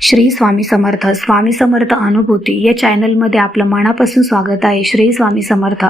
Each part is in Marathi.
श्री स्वामी समर्थ स्वामी समर्थ अनुभूती. या चॅनलमध्ये आपलं मनापासून स्वागत आहे. श्री स्वामी समर्थ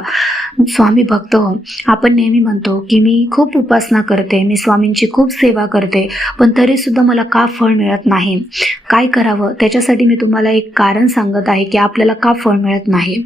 स्वामी भक्त. हो आपण नेहमी म्हणतो की मी खूप उपासना करते मी स्वामींची खूप सेवा करते पण तरीसुद्धा मला का फळ मिळत नाही? काय करावं? त्याच्यासाठी मी तुम्हाला एक कारण सांगत आहे की आपल्याला का फळ मिळत नाही?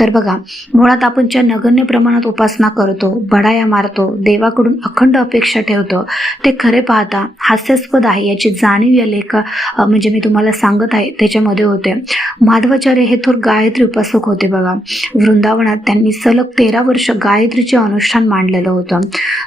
तर बघा मुळात आपण ज्या नगण्य प्रमाणात उपासना करतो बडाया मारतो देवाकडून अखंड अपेक्षा ठेवतो ते खरे पाहता हास्यास्पद आहे याची जाणीव या लेखा म्हणजे मी तुम्हाला सांगत आहे त्याच्यामध्ये होते. माधवाचार्य हे थोर गायत्री उपासक होते बघा. वृंदावनात त्यांनी सलग तेरा वर्ष गायत्रीचे अनुष्ठान मांडलेलं होतं.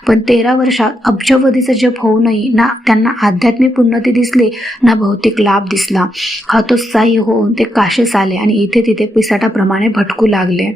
पण तेरा वर्षात अब्जवधीचा जप होऊनही ना त्यांना आध्यात्मिक उन्नती दिसली ना भौतिक लाभ दिसला. हतोत्साही होऊन ते काशीस आले आणि इथे तिथे पिसाटाप्रमाणे भटकू लागले.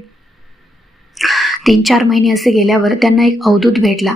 तीन चार महिने असे गेल्यावर त्यांना एक अवधूत भेटला.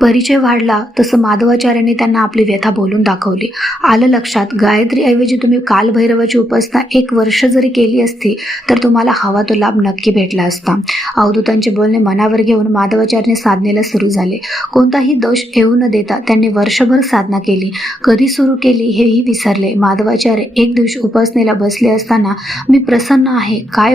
परिचय वाढला तसं माधवाचार्याने त्यांना आपली व्यथा बोलून दाखवली. आलं लक्षात गायत्रीऐवजी तुम्ही कालभैरवाची उपासना एक वर्ष जरी केली असती तर तुम्हाला हवा तो लाभ नक्की भेटला असता. अवधूतांचे बोलणे मनावर घेऊन माधवाचार्याने साधनेला सुरू झाले. कोणताही दोष येऊ न देता त्यांनी वर्षभर साधना केली. कधी सुरू केली हेही विसरले. माधवाचार्य एक दिवशी उपासनेला बसले असताना मी प्रसन्न आहे काय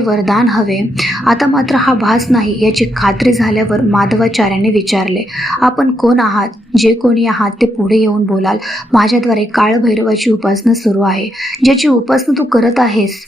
वरदान हवे? आता मात्र हा भास नाही याची खात्री झाल्यावर माधवाचार्याने विचारले. आपण कोण आहात? जे कोणी आहात ते पुढे येऊन बोलाल. माझ्याद्वारे काळभैरवाची उपासना सुरू आहे. ज्याची उपासना तू करत आहेस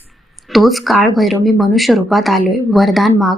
तोच काळभैरव मी मनुष्य रूपात आलोय. वरदान माग.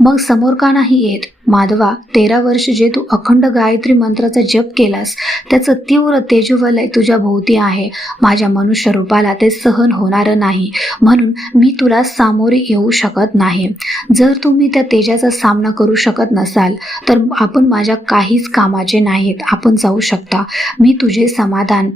मग समोर का नाही येत? माधवा तेरा वर्ष जे तू अखंड गायत्री मंत्राचा जप केलास त्याचं तीव्र तेजोवलय तुझ्या भोवती आहे. माझ्या मनुष्य रूपाला ते सहन होणारं नाही. म्हणून मी तुला सामोरे येऊ शकत नाही. जर तुम्ही त्या तेजाचा सामना करू शकत नसाल तर आपण माझ्या काहीच कामाचे नाहीत. आपण जाऊ शकता. मी तुझे समाधान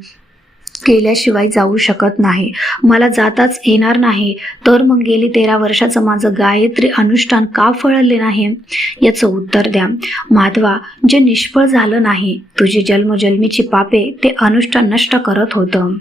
केल्याशिवाय जाऊ शकत नाही. मला जाताच येणार नाही. तर मग गेली तेरा वर्षाचं माझं गायत्री अनुष्ठान का फळले नाही? याचं उत्तर द्या. माधवा जे निष्फळ झालं नाही तुझी जन्मजन्मीची पापे ते अनुष्ठान नष्ट करत होतं.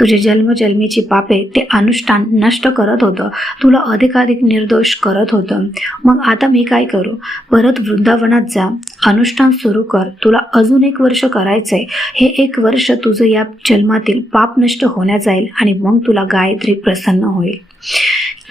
तुझे जन्मजन्मीची पापे ते अनुष्ठान नष्ट करत होतं. तुला अधिकाधिक निर्दोष करत होतं. मग आता मी काय करू? परत वृंदावनात जा. अनुष्ठान सुरू कर. तुला अजून एक वर्ष करायचंय. हे एक वर्ष तुझं या जन्मातील पाप नष्ट होण्यात जाईल आणि मग तुला गायत्री प्रसन्न होईल.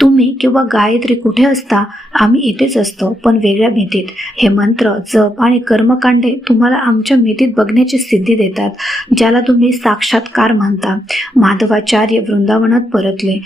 तुम्ही किंवा गायत्री कुठे असता आम्ही इथेच असतो पण वेगळ्या भीतीत. हे मंत्र जप आणि कर्मकांडे तुम्हाला आमच्या मितीत बघण्याची सिद्धी देतात ज्याला तुम्ही साक्षात्कार म्हणता. माधवाचार्य वृंदावनात परतले.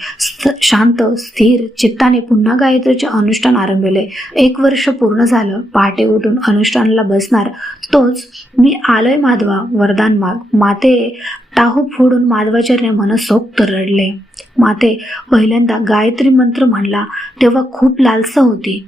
शांत स्थिर चित्ताने पुन्हा गायत्रीचे अनुष्ठान आरंभले. एक वर्ष पूर्ण झालं. पहाटे उठून अनुष्ठानाला बसणार तोच मी आलोय माधवा वरदान माग. माते टाहू फोडून माधवाचार्य मनसोक्त रडले. माते पहिल्यांदा गायत्री मंत्र म्हणला तेव्हा खूप लालसा होती.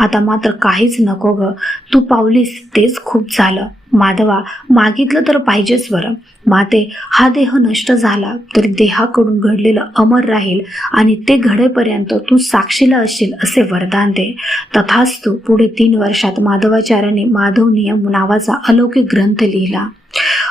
आता मात्र काहीच नको ग तू पावलीस तेच खूप झालं. माधवा मागितलं तर पाहिजेच बरं. माते हा देह नष्ट झाला तरी देहाकडून घडलेलं अमर राहील आणि ते घडेपर्यंत तू साक्षीला असशील असे वरदान दे. तथाच तू पुढे तीन वर्षात माधवाचार्याने माधव नियम नावाचा अलौकिक ग्रंथ लिहिला.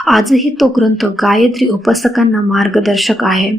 आजही तो ग्रंथ गायत्री उपासकांना मार्गदर्शक आहे.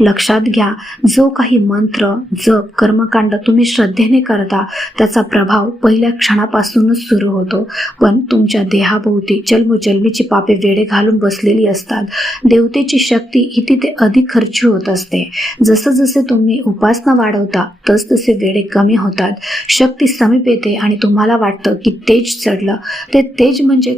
लक्षात घ्या जो काही मंत्र जप कर्मकांड तुम्ही श्रद्धेने करता त्याचा प्रभाव पहिल्या क्षणापासूनच सुरू होतो. पण तुमच्या देहाभोवती जन्मजन्मीची पापे वेडे घालून बसलेली असतात. देवतेची शक्ती ही तिथे अधिक खर्ची होत असते. जसं जसे तुम्ही उपासना वाढवता तस तसे वेडे कमी होतात. शक्ती समीप येते आणि तुम्हाला वाटतं की तेज चढलं. ते तेज म्हणजे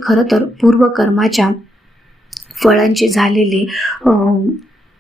खरं तर पूर्वकर्माच्या फळांची झालेली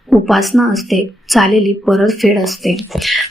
उपासना असते झालेली परतफेड असते.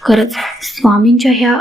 खरंच स्वामींच्या ह्या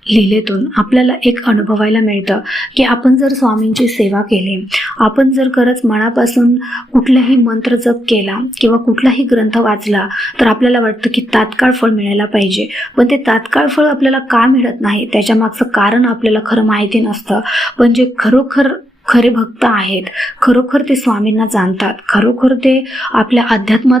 लीलेतून आपल्याला एक अनुभवायला मिळतं की आपण जर स्वामींची सेवा केली आपण जर खरंच मनापासून कुठलाही मंत्र जप केला किंवा कुठलाही ग्रंथ वाचला तर आपल्याला वाटतं की तात्काळ फळ मिळायला पाहिजे. पण ते तात्काळ फळ आपल्याला का मिळत नाही त्याच्या मागचं कारण आपल्याला खरं माहिती नसतं. पण जे खरोखर खरे भक्त आहेत. खरोखर ते स्वामींना जाणतात. खरोखर ते आपल्या अध्यात्मात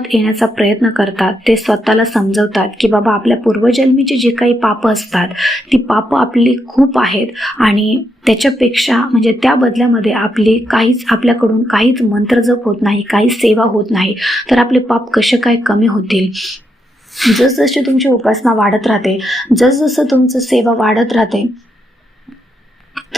येण्याचा प्रयत्न करतात. ते स्वतःला समजवतात की बाबा आपल्या पूर्वजन्मीचे जे काही पापं असतात ती पापं आपली खूप आहेत आणि त्याच्यापेक्षा म्हणजे त्या बदल्यामध्ये आपली काहीच आपल्याकडून काहीच मंत्र जप होत नाही काहीच सेवा होत नाही. तर आपले पाप कसे काय कमी होतील? जसजशी तुमची उपासना वाढत राहते जसजसं तुमचं सेवा वाढत राहते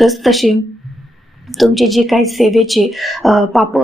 तस तशी तुमची जी काही सेवेची पाप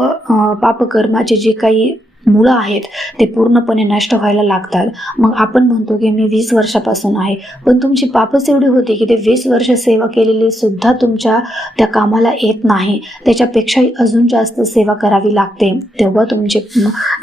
पापकर्माचे जे काही मुलं आहेत ते पूर्णपणे नष्ट व्हायला लागतात. मग आपण म्हणतो की मी वीस वर्षापासून आहे पण तुमची पापच एवढी होती की ते वीस वर्ष सेवा केलेली सुद्धा तुमच्या त्या कामाला येत नाही. त्याच्यापेक्षाही अजून जास्त सेवा करावी लागते. तेव्हा तुमचे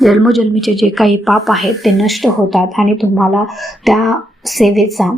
जन्मजन्मीचे जे काही पाप आहेत ते नष्ट होतात आणि तुम्हाला त्या सेवेचा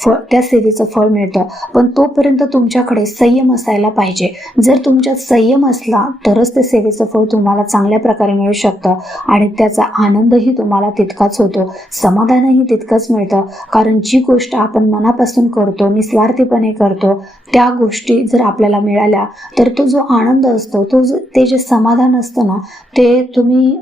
फळ त्या सेवेचं फळ मिळतं. पण तोपर्यंत तुमच्याकडे संयम असायला पाहिजे. जर तुमच्यात संयम असला तरच ते सेवेचं फळ तुम्हाला चांगल्या प्रकारे मिळू शकतं आणि त्याचा आनंदही तुम्हाला तितकाच होतो. समाधानही तितकंच मिळतं. कारण जी गोष्ट आपण मनापासून करतो निस्वार्थीपणे करतो त्या गोष्टी जर आपल्याला मिळाल्या तर तो जो आनंद असतो तो जो ते जे समाधान असतं ना ते तुम्ही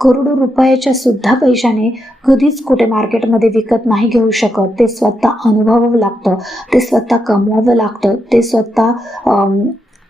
करोडो रुपयाच्या सुद्धा पैशाने कधीच कुठे मार्केटमध्ये विकत नाही घेऊ शकत. ते स्वतः अनुभवावं लागतं ते स्वतः कमवावं लागतं ते स्वतः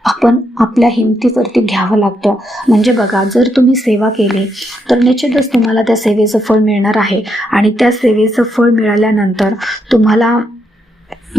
आपण आपल्या हिमतीवरती घ्यावं लागतं. म्हणजे बघा जर तुम्ही सेवा केली तर निश्चितच तुम्हाला त्या सेवेचं फळ मिळणार आहे. आणि त्या सेवेचं फळ मिळाल्यानंतर तुम्हाला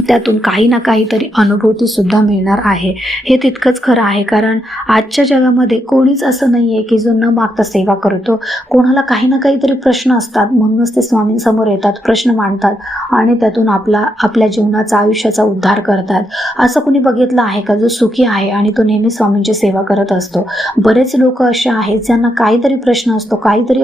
त्यातून काही ना काहीतरी अनुभूती सुद्धा मिळणार आहे. हे तितकंच खरं आहे कारण आजच्या जगामध्ये कोणीच असं नाही आहे की जो न मागता सेवा करतो. कोणाला काही ना काहीतरी प्रश्न असतात म्हणूनच ते स्वामींसमोर येतात प्रश्न मांडतात आणि त्यातून आपला आपल्या जीवनाचा आयुष्याचा उद्धार करतात. असं कोणी बघितलं आहे का? जो सुखी आहे आणि तो नेहमी स्वामींची सेवा करत असतो. बरेच लोक असे आहेत ज्यांना काहीतरी प्रश्न असतो काहीतरी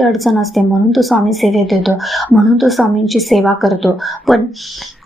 अडचण असते म्हणून तो स्वामी सेवेत येतो म्हणून तो स्वामींची सेवा करतो. पण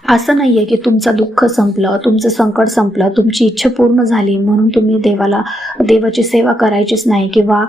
असं नाही आहे की तुमचं दुःख संपलं तुमचं संकट संपलं तुमची इच्छा पूर्ण झाली म्हणून तुम्ही देवाला देवाची सेवा करायचीच नाही किंवा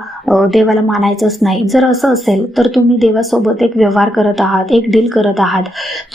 देवाला मानायचंच नाही. जर असं असेल तर तुम्ही देवासोबत एक व्यवहार करत आहात एक डील करत आहात.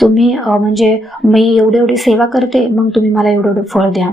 तुम्ही म्हणजे मी एवढी एवढी सेवा करते मग तुम्ही मला एवढं एवढं फळ द्या.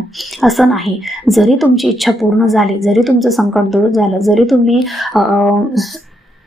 असं नाही. जरी तुमची इच्छा पूर्ण झाली जरी तुमचं संकट दूर झालं जरी तुम्ही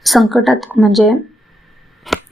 संकटात म्हणजे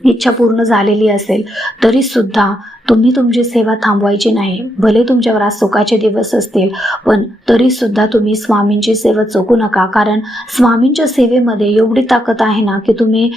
इच्छा पूर्ण झालेली असेल तरी सुद्धा तुम्ही तुमची सेवा थांबवायची नाही. भले तुमच्यावर आज सुखाचे दिवस असतील पण तरी सुद्धा तुम्ही स्वामींची सेवा चुकू नका. कारण स्वामींच्या सेवेमध्ये एवढी ताकद आहे ना की तुम्ही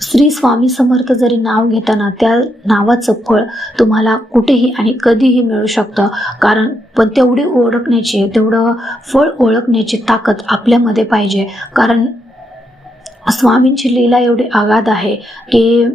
श्री स्वामी समर्थ जरी नाव घेताना त्या नावाचं फळ तुम्हाला कुठेही आणि कधीही मिळू शकतं. कारण पण तेवढी ओळखण्याची तेवढं फळ ओळखण्याची ताकद आपल्यामध्ये पाहिजे. कारण स्वामींची लीला एवढी आगाध आहे की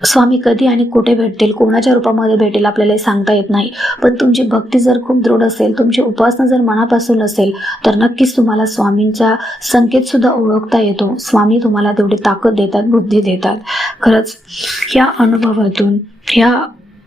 स्वामी कधी आणि कुठे भेटतील कोणाच्या रूपामध्ये भेटेल आपल्याला हे सांगता येत नाही. पण तुमची भक्ती जर खूप दृढ असेल तुमची उपासना जर मनापासून असेल तर नक्कीच तुम्हाला स्वामींचा संकेत सुद्धा ओळखता येतो. स्वामी तुम्हाला तेवढी ताकद देतात बुद्धी देतात. खरंच ह्या अनुभवातून ह्या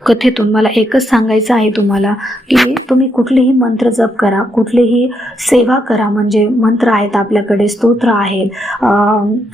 कथेतून मला एकच सांगायचं आहे तुम्हाला की तुम्ही कुठलेही मंत्र जप करा कुठलीही सेवा करा म्हणजे मंत्र आहेत आपल्याकडे स्तोत्र आहेत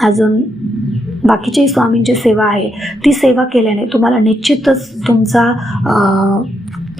अजून बाकीची स्वामींची सेवा आहे. ती सेवा केल्याने तुम्हाला निश्चितच तुमचा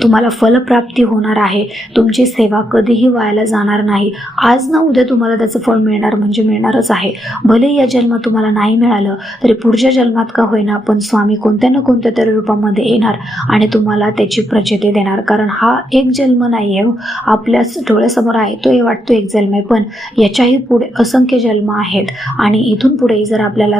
तुम्हाला फलप्राप्ती होणार आहे. तुमची सेवा कधीही व्हायला जाणार नाही. आज ना उद्या तुम्हाला त्याचं फळ मिळणार म्हणजे मिळणारच आहे. भले या जन्मात तुम्हाला नाही मिळालं तरी पुढच्या जन्मात का होईना पण स्वामी कोणत्या ना कोणत्या तरी रूपामध्ये येणार आणि तुम्हाला त्याची प्रचिती देणार. कारण हा एक जन्म नाही आहे हो. आपल्याच डोळ्यासमोर आहे तो हे वाटतो एक जन्म आहे पण याच्याही पुढे असंख्य जन्म आहेत. आणि इथून पुढे जर आपल्याला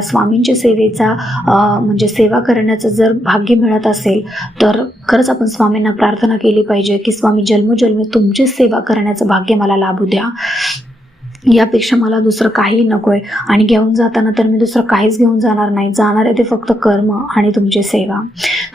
स्वामींच्या सेवेचा म्हणजे सेवा करण्याचं जर भाग्य मिळत असेल तर खरंच आपण स्वामींना प्रार्थना केली पाहिजे की स्वामी जन्मोजन्मी तुमचीच सेवा करण्याचं भाग्य मला लाभू द्या. यापेक्षा मला दुसरं काही नको आहे आणि घेऊन जाताना तर मी दुसरं काहीच घेऊन जाणार नाही. जाणार आहे ते फक्त कर्म आणि तुमची सेवा.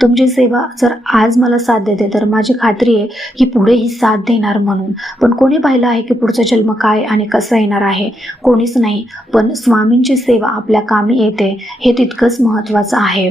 तुमची सेवा जर आज मला साथ देते तर माझी खात्री आहे की पुढे ही साथ देणार म्हणून. पण कोणी पाहिलं आहे की पुढचा जन्म काय आणि कसा येणार आहे? कोणीच नाही. पण स्वामींची सेवा आपल्या कामी येते हे तितकंच महत्त्वाचं आहे.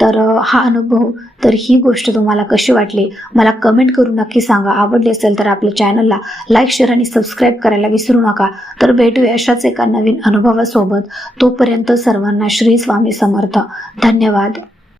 तर हा अनुभव तर ही गोष्ट तुम्हाला कशी वाटली? मला कमेंट करून नक्की सांगा. आवडली असेल तर आपल्या चॅनलला लाईक शेअर आणि सबस्क्राईब करायला विसरू नका. तर भेटूया अशाच एका नवीन अनुभवासोबत. तोपर्यंत सर्वांना श्री स्वामी समर्थ. धन्यवाद.